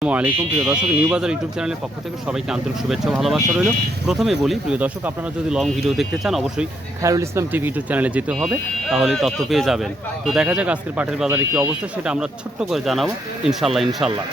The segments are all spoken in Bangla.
আসসালামু আলাইকুম। প্রিয় দর্শক নিউ বাজার ইউটিউব চ্যানেলের পক্ষ থেকে সবাইকে আন্তরিক শুভেচ্ছা ভালোবাসা রইল। প্রথমে বলি প্রিয় দর্শক আপনারা যদি লং ভিডিও দেখতে চান অবশ্যই খায়রুল ইসলাম টিভি ইউটিউব চ্যানেলে যেতে হবে তাহলে তথ্য পেয়ে যাবেন। তো দেখা যাক আজকের পাটের বাজারে কি অবস্থা সেটা আমরা ছোট্ট করে জানাব ইনশাল্লাহ ইনশাল্লাহ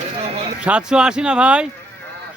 সাতশো আশি না ভাই?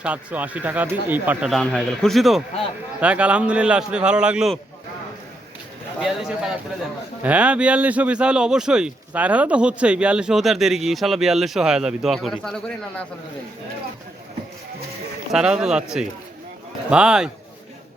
সাতশো আশি টাকা দিয়ে এই পাটটা ডান হয়ে গেল। খুশি তো? দেখ আলহামদুলিল্লাহ আসলে ভালো লাগল। হ্যাঁ বিয়াল্লিশশো বিশা হলে অবশ্যই। চার হাজার তো হচ্ছেই বিয়াল্লিশশো হতে আর দেরি কি? ইনশাল্লাহ বিয়াল্লিশশো হয়ে যাবে দোয়া করি। চার হাজার তো যাচ্ছেই। ভাই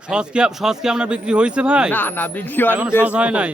সস কি সস কি আপনার বিক্রি হয়েছে ভাই? না না বিক্রি এখনও সস হয় নাই।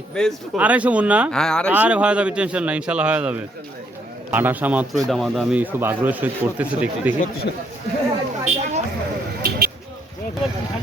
আড়াইশো মন না? হ্যাঁ, আরে হয়ে যাবে টেনশন নাই ইনশাল্লাহ হয়ে যাবে। আনাসা মাত্রই দামাদামি খুব আগ্রহের সহিত করতেছে দেখি দেখি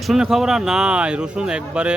শুনে খবর আর নাই রসুন একবারে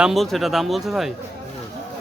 দাম বলছে এটা দাম বলছে ভাই?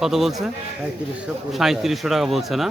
কত বলছে? সাঁত্রিশশো টাকা বলছে না?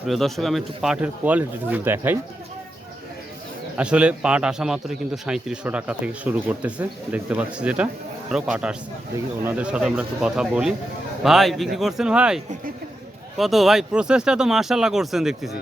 প্রিয় দর্শক আমি একটু পাটের কোয়ালিটি দেখাই। আসলে পাট আসা মাত্রই কিন্তু সাঁত্রিশশো টাকা থেকে শুরু করতেছে। দেখতে পাচ্ছি যেটা আরও পাট আসছে। দেখি ওনাদের সাথে আমরা একটু কথা বলি। ভাই বিক্রি করছেন ভাই? কত? ভাই প্রসেসটা তো মার্শাল্লাহ করছেন দেখতেছি।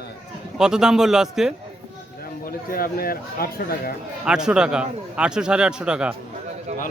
কত দাম বলল আজকে? আটশো টাকা। আটশো টাকা আটশো সাড়ে আটশো টাকা।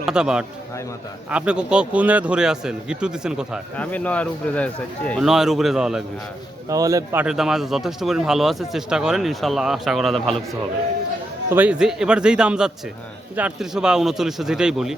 মাথা বাট হাই মাথা আপনি কোন জায়গায় ধরে আছেন? গিট্টু দিচ্ছেন কোথায়? আমি নয়ের উপরে নয়ের উপরে যাওয়া লাগবে। তাহলে পাটের দাম আজ যথেষ্ট পরিমাণ ভালো আছে চেষ্টা করেন ইনশাল্লাহ আশা করা যায় ভালো কিছু হবে। তো ভাই যে এবার যেই দাম যাচ্ছে যে আটত্রিশশো বা উনচল্লিশশো যেটাই বলি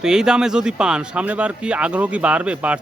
তো এই দামে যদি পান সামনে বার কি আগ্রহ কি বাড়বে পাট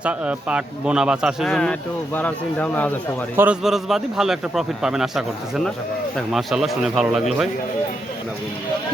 পাট বোনা বা চাষের জন্য? হ্যাঁ, একটু বাড়ার চিন্তা ভাবনা আছে সবারই। খরচ বরচ বাদই ভালো একটা প্রফিট পাবেন আশা করতেছেন না? দেখ মার্শাল্লাহ শুনে ভালো লাগল ভাই।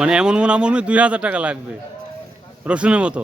মানে এমন মনে মনে দুই হাজার টাকা লাগবে। রসুনের মতো?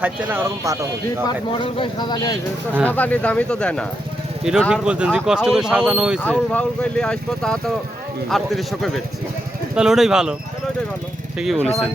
খাচ্ছে না ওরকম পাট পাট মডেল করে সাজানি আছে তো হ্যাঁ। দামই তো দেয় না। এটাও ঠিক বলছেন যে কষ্ট করে সাজানো হয়েছে। আউল ভাউল কইলে আসব তা তো আটত্রিশশো করে বেচছি। তাহলে ওটাই ভালো। তাহলে ওইটাই ভালো। ঠিকই বলেছেন।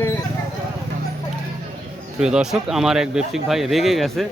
প্রিয় দর্শক আমার এক ব্যবসায়িক ভাই রেগে গেছে।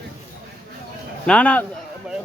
না না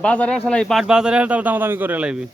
বাজারে আসলে পাট বাজারে আসলে তারপর দামাদামি করে লাইবি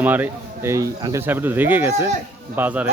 আমার এই আঙ্কেল সাহেব একটু রেগে গেছে বাজারে।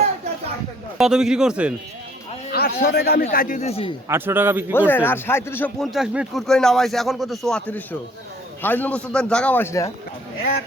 কত বিক্রি করছেন? আটশো টাকা আমি কাটিয়ে দিয়েছি আটশো টাকা বিক্রি করছেন। আর সাঁত্রিশশো পঞ্চাশ মিনিট কুট করে নামাইছে এখন কত চুয়াত্রিশশো। নম্বর তো জায়গা পাইস না? এক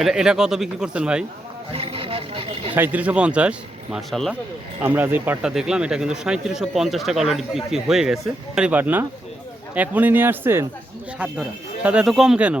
এটা এটা কত বিক্রি করছেন ভাই? সাঁত্রিশশো পঞ্চাশ মার্শাল্লাহ আমরা যে পাটটা দেখলাম এটা কিন্তু সাঁত্রিশশো পঞ্চাশ টাকা অলরেডি বিক্রি হয়ে গেছে। আরে পাট না? এক মনে নিয়ে আসছেন? সাত ধরা। সাথে এত কম কেন?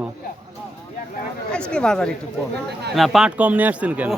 আজকে বাজার একটু কম। না পাট কম নিয়ে আসছেন কেন?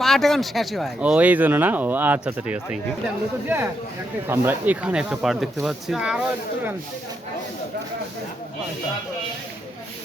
পাট এখন শেষ হয় ও, এই জন্য না? ও আচ্ছা আচ্ছা ঠিক আছে থ্যাংক ইউ আমরা এখানে একটা পার্ট দেখতে পাচ্ছি।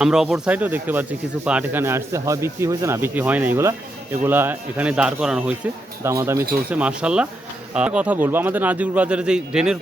আমরা অপর সাইডেও দেখতে পাচ্ছি, কিছু পাট এখানে আসছে। হয় বিক্রি হয়েছে না, বিক্রি হয় না এগুলা। এগুলা এখানে দাঁড় করানো হয়েছে। দামাদামি চলছে মার্শাল্লাহ কথা বলব। আমাদের নাজিবুর বাজারে যেই ড্রেনের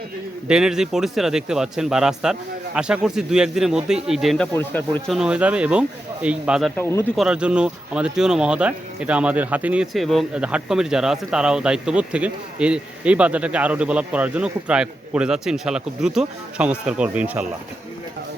ড্রেনের যে পরিস্থিতিটা দেখতে পাচ্ছেন বা রাস্তার আশা করছি দুই একদিনের মধ্যেই এই ড্রেনটা পরিষ্কার পরিচ্ছন্ন হয়ে যাবে এবং এই বাজারটা উন্নতি করার জন্য আমাদের টিওনো মহোদয় এটা আমাদের হাতে নিয়েছে এবং হাট কমিটি যারা আছে তারাও দায়িত্ববোধ থেকে এই এই বাজারটাকে আরও ডেভেলপ করার জন্য খুব ট্রাই করে যাচ্ছে। ইনশাল্লাহ খুব দ্রুত সংস্কার করবে ইনশাল্লাহ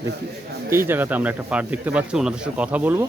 দেখি এই জায়গাতে আমরা একটা পার্ট দেখতে পাচ্ছি ওনাদের সাথে কথা বলব।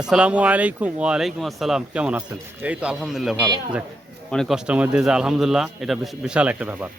আসসালামু আলাইকুম ওয়ালাইকুম আসসালাম কেমন আছেন? এই তো আলহামদুলিল্লাহ ভালো। যাক অনেক কষ্টের মধ্যে যে আলহামদুলিল্লাহ এটা বিশাল একটা ব্যাপার।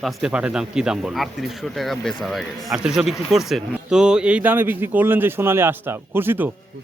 তো আজকে পাটের দাম কি দাম বলব আটত্রিশশো টাকা বেচা হয়ে গেছে। আটত্রিশশো বিক্রি করছেন? তো এই দামে বিক্রি করলেন যে সোনালি আসটা খুশি তো? এই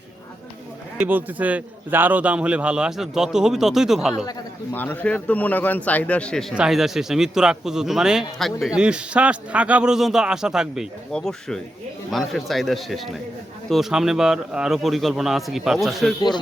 বলতেছে যে আরও দাম হলে ভালো। আসলে যত হবি ততই তো ভালো। মানুষের তো মনে করেন চাহিদার শেষ না। চাহিদা শেষ নেই মৃত্যুর আগ পর্যন্ত। মানে থাকবে। নিঃশ্বাস থাকা পর্যন্ত আশা থাকবেই। অবশ্যই মানুষের চাহিদার শেষ নাই। তো সামনেবার আরও পরিকল্পনা আছে কি পাট অবশ্যই করব।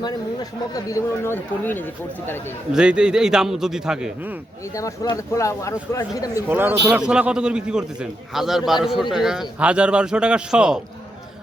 মানে মনে সম্ভবত অন্য না যে করছি তারা যে। যে এই- দাম যদি থাকে। এই দাম ষোলা খোলা আরও বেশি দাম ছোলা কত করে বিক্রি করতেছেন? হাজার বারোশো টাকা। হাজার বারোশো টাকা শ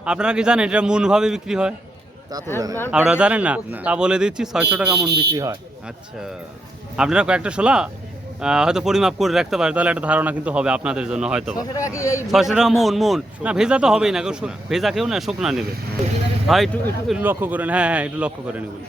আপনারা কি জানেন এটা মন ভাবে বিক্রি হয়? আপনারা জানেন না। তা বলে দিচ্ছি ছয়শো টাকা মন বিক্রি হয়। আচ্ছা। আপনারা কয়েকটা শোলা হয়তো পরিমাপ করে রাখতে পারে তাহলে একটা ধারণা কিন্তু হবে আপনাদের জন্য হয়তো ছয়শো টাকা মন মন। না ভেজা তো হবেই না ভেজা কেউ না শুকনা নেবে। ভাই একটু একটু লক্ষ্য করেন হ্যাঁ হ্যাঁ একটু লক্ষ্য করে নেবেন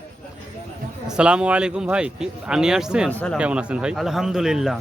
আসসালামু আলাইকুম ভাই কি আর নিয়ে আসছেন? কেমন আছেন ভাই? আলহামদুলিল্লাহ।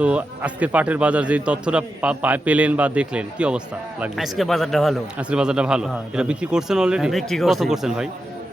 তো আজকের পাটের বাজার যে তথ্যটা পেলেন বা দেখলেন কি অবস্থা লাগবে? আজকে বাজারটা ভালো। আজকের বাজারটা ভালো? হ্যাঁ, এটা বিক্রি করছেন অলরেডি হ্যাঁ, বিক্রি কত করছেন ভাই?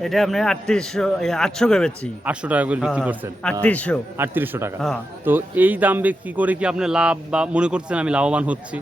এটা আপনি আটত্রিশশো আটশো করে বেচছি। আটশো টাকা করে বিক্রি হ্যাঁ, করছেন? আটত্রিশশো। আটত্রিশশো টাকা। তো এই দাম বিক্রি করে কি আপনি লাভ বা মনে করছেন আমি লাভবান হচ্ছি?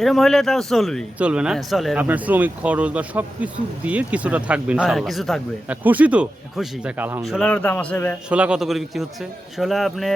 এরকম হলে তাও চলবে। চলবে না? চলে আপনার শ্রমিক খরচ বা সবকিছু দিয়ে কিছুটা থাকবে ইনশাআল্লাহ। কিছু থাকবে। খুশি তো? খুশি। যাক, আলহামদুলিল্লাহ। সোলার দাম আছে ছোলা কত করে বিক্রি হচ্ছে? সোলা আপনি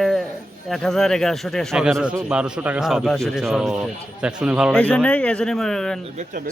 এক হাজার এগারোশো টাকা সব এগারোশো বারোশো টাকা সব বিক্রি হচ্ছে। টাকা সব ও, বিক্রি হচ্ছে। যাক, শুনে ভালো এই জন্যই এই জন্যই মনে করেন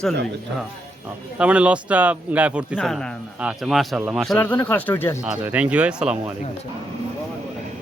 চলবে হ্যাঁ। তার মানে লসটা গায়ে পড়তেছে না, না? না, না। আচ্ছা মাশাআল্লাহ মাশাআল্লাহ। জন্য কষ্ট উঠে আসছে। আচ্ছা থ্যাংক ইউ ভাই আসসালামু আলাইকুম।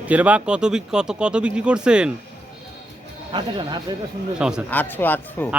কেরবা কত কত কত বিক্রি করছেন?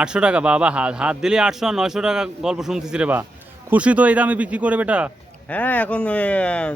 আটশো টাকা বাবা হাত হাত দিলে আটশো আর নয়শো টাকা গল্প শুনতেছি রে বা। খুশি তো এই দামে বিক্রি করে বেটা? হ্যাঁ এখন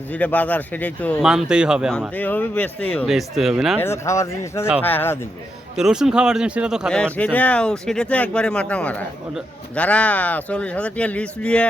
যেটা বাজার সেটাই তো মানতেই হবে আমার। মানতেই হবে বেচতেই হবে। বেচতে হবে না? এটা তো খাওয়ার জিনিস না খায় হারা দিবে। তো রসুন খাওয়ার জিনিস সেটা তো খাতে হ্যাঁ, পারতেছেন। সেটা ও- সেটা তো একবারে মাথা মারা। ওটা- যারা চল্লিশ হাজার টাকা লিস্ট নিয়ে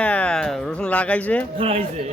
রসুন লাগাইছে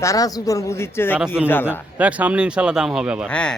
তারা সুতন বুঝিচ্ছে তারা কি শুনুন দেখ সামনে ইনশাল্লাহ দাম হবে আবার। হ্যাঁ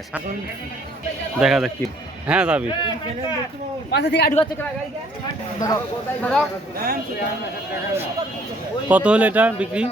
দেখা যাক কি হ্যাঁ যাবি। কত হলো এটা বিক্রি?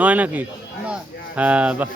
নয় নাকি? হ্যাঁ বাহ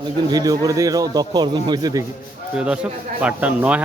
অনেকদিন ভিডিও করে দেখি এটা দক্ষ অর্জন হয়েছে দেখি। প্রিয় দর্শক, পাটটা নয়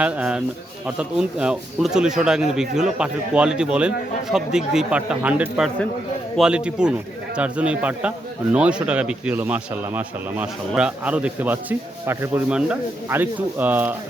অর্থাৎ উন- উনচল্লিশশো টাকা কিন্তু বিক্রি হলো। পাটের কোয়ালিটি বলেন, সব দিক দিয়ে পাটটা হান্ড্রেড পার্সেন্ট কোয়ালিটিপূর্ণ যার জন্য এই পাটটা নয়শো টাকা বিক্রি হলো। মার্শাল্লাহ মার্শাল্লাহ মার্শাল্লাহ আমরা আরও দেখতে পাচ্ছি, পাটের পরিমাণটা আরেকটু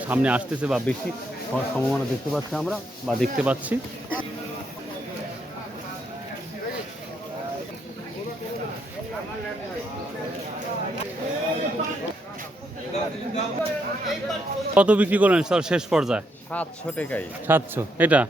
সামনে আসতেছে বা বেশি হওয়ার সম্ভাবনা দেখতে পাচ্ছি আমরা, বা দেখতে পাচ্ছি। কত বিক্রি করলেন স্যার শেষ পর্যায়ে? সাতশো টাকাই। সাতশো এটা?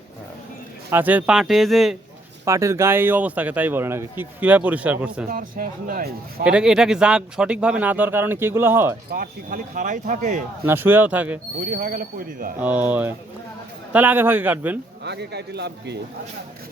আচ্ছা পাটে যে পাটের গায়ে এই অবস্থাকে তাই বলে নাকি কি কীভাবে পরিষ্কার করছেন? এটা এটা কি যা সঠিকভাবে না দেওয়ার কারণে কি এগুলো হয়? খালি খাড়াই থাকে? না শুয়েও থাকে। বৈরি হয়ে গেলে পড়ে যায়। ও তাহলে আগে ভাগে কাটবেন। আগে কাটি লাভ কি?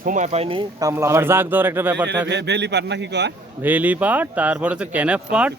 সময় পাইনি কামলা আবার জাগ দেওয়ার একটা ব্যাপার থাকে। বেলি পাট নাকি কয়? ভেলি পাট তারপর হচ্ছে ক্যানাপ পাট।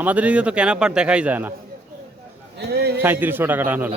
আমাদের এদিকে তো ক্যানাপ পাট দেখাই যায় না। সাঁত্রিশশো টাকা টান হলো।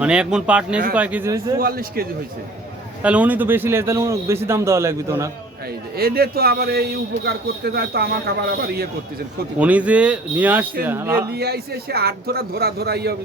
মানে এক মন পাট নিয়েছি কয় কেজি হয়েছে? চুয়াল্লিশ কেজি হয়েছে। তাহলে উনি তো বেশি লেগে তাহলে উনি বেশি দাম দেওয়া লাগবে তো না এই যে এদের তো আবার এই উপকার করতে যায় তো আমাকে আবার আবার ইয়ে করতেছেন ক্ষতি উনি যে নিয়ে আসছে নিয়ে নিয়ে আইছে সে আট ধরা ধরা ধরা ইয়ে হবে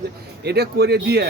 এটা করে দিয়ে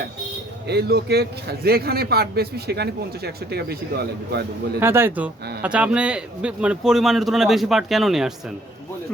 এই লোকে যেখানে পাট বেচবি সেখানে পঞ্চাশ একশো টাকা বেশি দেওয়া লাগবে বলে হ্যাঁ তাই তো। হ্যাঁ। আচ্ছা আপনি মানে পরিমাণের তুলনায় বেশি পাট কেন নিয়ে আসছেন?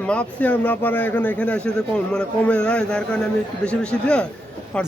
মাপছি আমি না পারা এখন এখানে এসে যে কম মানে কমে যায় যার কারণে আমি একটু বেশি বেশি দিয়ে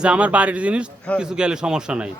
যে আমার বাড়ির জিনিস হ্যাঁ। কিছু গেলে সমস্যা নাই।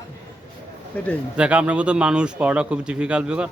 এটাই। দেখ আপনার মতো মানুষ পাওয়াটা খুব ডিফিকাল্ট ব্যাপার।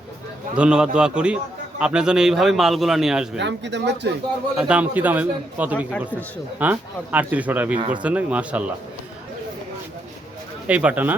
ধন্যবাদ দোয়া করি। আপনার জন্য এইভাবে মালগুলো নিয়ে আসবেন। দাম কি দামে কত বিক্রি করছেন? হ্যাঁ? আটত্রিশশো টাকা বিক্রি করছেন নাকি? মার্শাল্লাহ এই পাটা না?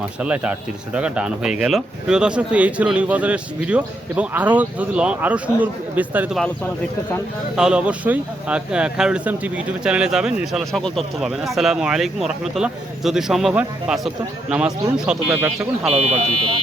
মার্শাল্লাহ এটা আটত্রিশশো টাকা, ডান হয়ে গেল। প্রিয় দর্শক, তো এই ছিল নিউ বাজারের ভিডিও এবং আরও যদি ল আরও সুন্দর বিস্তারিত আলোচনা দেখতে চান, তাহলে অবশ্যই খায়রুল ইসলাম টিভি ইউটিউব চ্যানেলে যাবেন ইনশাল্লাহ সকল তথ্য পাবেন। আসসালামু আলাইকুম রহমতুল্লাহ। যদি সম্ভব হয়, পাঁচ নামাজ পড়ুন শতভাবে ব্যবসা করুন, হালাল উপার্জন করুন।